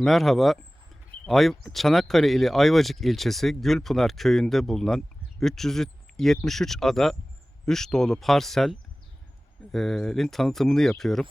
Merhaba. Ay Çanakkale ili Ayvacık ilçesi Gülpınar köyünde bulunan 373 ada 3 dolu parselin tanıtımını yapıyorum.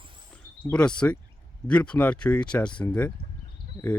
Burası Gülpınar köyü içerisinde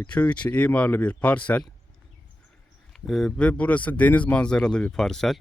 köy içi imarlı bir parsel ve burası deniz manzaralı bir parsel.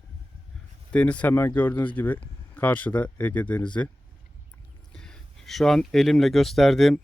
Deniz hemen gördüğünüz gibi karşıda Ege Denizi. Şu an elimle gösterdiğim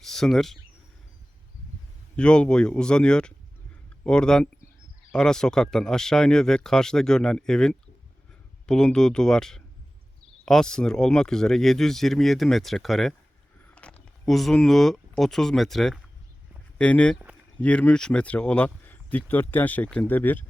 sınır yol boyu uzanıyor. Oradan ara sokaktan aşağı iniyor ve karşıda görünen evin bulunduğu duvar alt sınır olmak üzere 727 metrekare. Uzunluğu 30 metre, eni 23 metre olan dikdörtgen şeklinde bir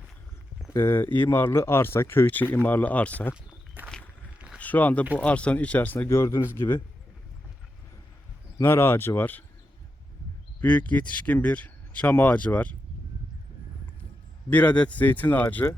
e, imarlı arsa, köy içi imarlı arsa. Şu anda bu arsanın içerisinde gördüğünüz gibi nar ağacı var. Büyük yetişkin bir çam ağacı var. Bir adet zeytin ağacı,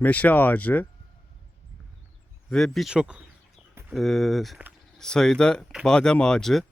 meşe ağacı ve birçok e, sayıda badem ağacı,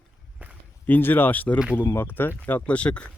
incir ağaçları bulunmakta. Yaklaşık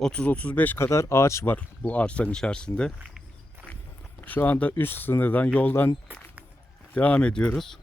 30-35 kadar ağaç var bu arsanın içerisinde. Şu anda üst sınırdan yoldan devam ediyoruz.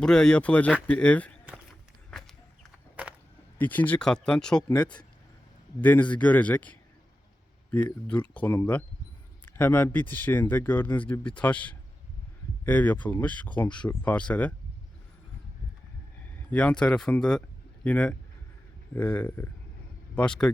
Buraya yapılacak bir ev ikinci kattan çok net denizi görecek bir dur konumda. Hemen bitişiğinde gördüğünüz gibi bir taş ev yapılmış komşu parsele. Yan tarafında yine e, başka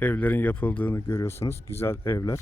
evlerin yapıldığını görüyorsunuz. Güzel evler.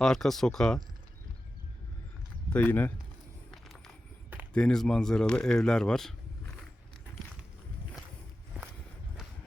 Arka sokağa da yine deniz manzaralı evler var.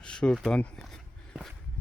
Şuradan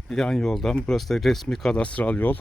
yan yoldan burası da resmi kadastral yol.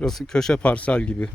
Burası köşe parsel gibi.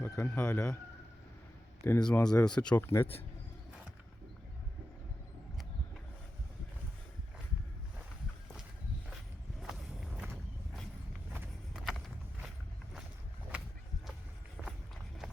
Bakın hala deniz manzarası çok net.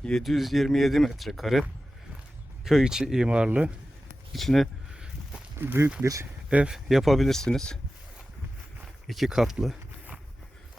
...727 metrekare... ...köy içi imarlı... ...içine... ...büyük bir ev yapabilirsiniz. İki katlı.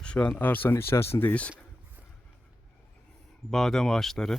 Şu an arsanın içerisindeyiz. Badem ağaçları.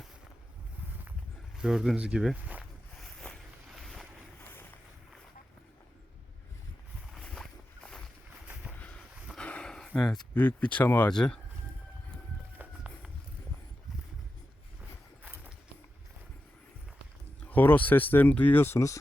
Gördüğünüz gibi. Evet, büyük bir çam ağacı. Horoz seslerini duyuyorsunuz.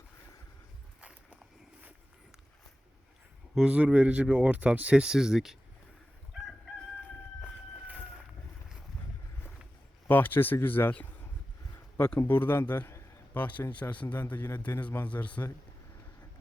Huzur verici bir ortam, sessizlik. Bahçesi güzel. Bakın buradan da bahçenin içerisinden de yine deniz manzarası.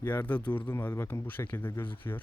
Yerde durdum hadi bakın bu şekilde gözüküyor.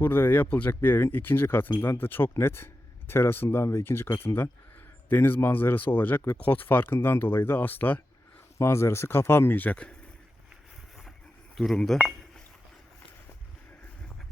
Burada yapılacak bir evin ikinci katından da çok net terasından ve ikinci katından deniz manzarası olacak ve kot farkından dolayı da asla manzarası kapanmayacak durumda.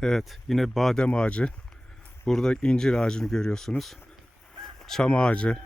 Evet yine badem ağacı. Burada incir ağacını görüyorsunuz. Çam ağacı.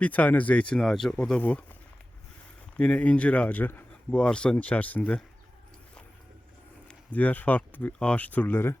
Bir tane zeytin ağacı o da bu. Yine incir ağacı bu arsanın içerisinde. Diğer farklı ağaç türleri.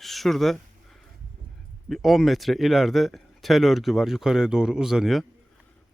Şurada bir 10 metre ileride tel örgü var. Yukarıya doğru uzanıyor.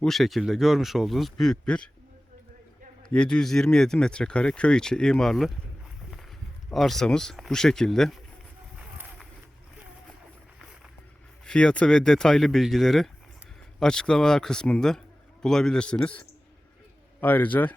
Bu şekilde görmüş olduğunuz büyük bir 727 metrekare köy içi imarlı arsamız bu şekilde. Fiyatı ve detaylı bilgileri açıklamalar kısmında bulabilirsiniz. Ayrıca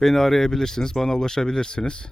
beni arayabilirsiniz, bana ulaşabilirsiniz.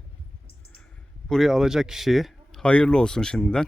Buraya alacak kişiyi hayırlı olsun şimdiden.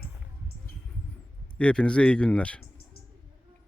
Hepinize iyi günler.